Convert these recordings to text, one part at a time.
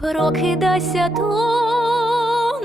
Прокидайся, донечко,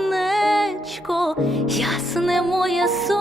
ясне моє сонечко,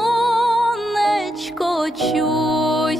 чуєш,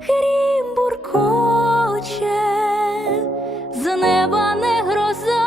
грім буркоче, з неба не гроза,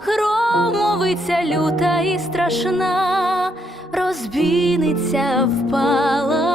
громовиця люта і страшна, розбійниця впала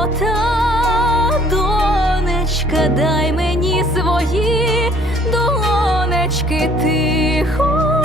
золота донечка, дай мені свої долонечки тихо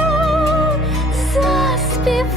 заспіваю.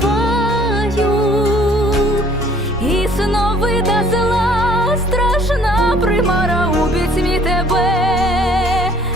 І сновида зла страшна примара у пітьмі тебе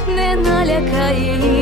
не налякає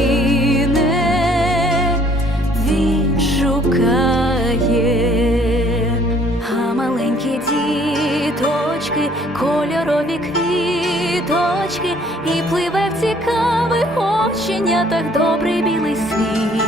кольорові квіточки, і пливе в цікавих оченятах добрий білий світ.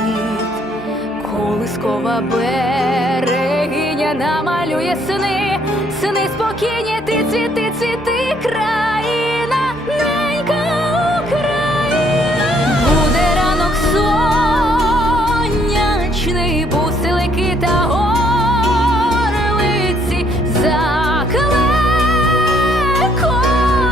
Колискова берегиня намалює сни, сни спокійні, ти цвіти, цвіти,